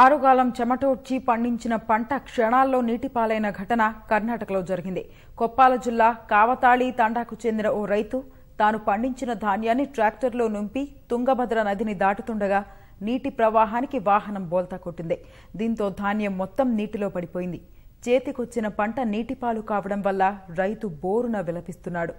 ఆరుగాలం చెమటోడ్చి పండించిన పంట క్షణాల్లో నీటిపాలైన ఘటన కర్ణాటకలో జరిగింది. కొప్పాల జిల్లా కావతాళి తండాకు చెందిన ఓ రైతు తాను పండించిన ధాన్యాన్ని ట్రాక్టర్లో నింపి తుంగభద్ర నదిని దాటుతుండగా నీటి ప్రవాహానికి వాహనం బోల్తా కొట్టింది. దీంతో ధాన్యం మొత్తం నీటిలో పడిపోయింది. చేతికొచ్చిన పంట నీటిపాలు కావడం వల్ల రైతు బోరున విలపిస్తున్నాడు.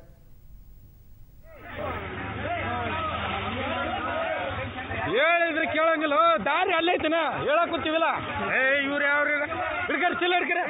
ಕೇಳಂಗಿಲ್ಲ. ದಾರಿ ಅಲ್ಲೈತನ ಹೇಳಕ್ ಕೂತೀವಿಲ್ಲ. ಏ ಇವ್ರು ಯಾವ್ರಿ ಹಿಡ್ಕರಿ ಚಿಲ್ಲ ಹಿಡ್ಕರಿ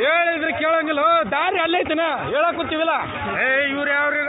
ಹೇಳಿದ್ರೆ ಕೇಳಂಗಿಲ್ಲ ದಾರಿ ಅಲ್ಲೈತನ ಹೇಳಕ್ ಕೂತೀವಿಲ್ಲ ಏ ಇವ್ರು ಯಾವ್ರಿ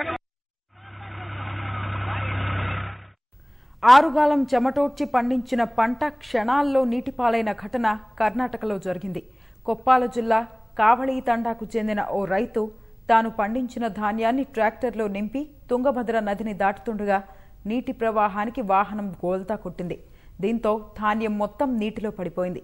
ఆరుగాలం చెమటోడ్చి పండించిన పంట క్షణాల్లో నీటిపాలైన ఘటన కర్ణాటకలో జరిగింది కొప్పాల జిల్లా కావళి తండాకు చెందిన ఓ రైతు తాను పండించిన ధాన్యాన్ని ట్రాక్టర్లో నింపి తుంగభద్ర నదిని దాటుతుండగా నీటి ప్రవాహానికి వాహనం గోల్తా కొట్టింది దీంతో ధాన్యం మొత్తం నీటిలో పడిపోయింది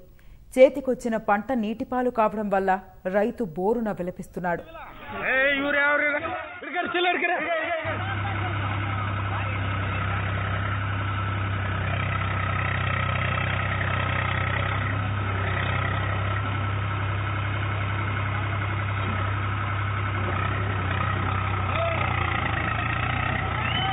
చేతికొచ్చిన పంట నీటిపాలు కావడం వల్ల రైతు బోరున విలపిస్తున్నాడు.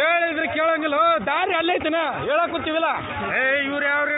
ಹೇಳಿದ್ರೆ ಕೇಳಂಗಿಲ್ಲ. ದಾರಿ ಅಲ್ಲೇ ಅಲ್ಲೈತನ ಹೇಳಕ್ ಕೂತೀವಿಲ್ಲ. ಏ ಇವ್ರು ಯಾವ್ರಿ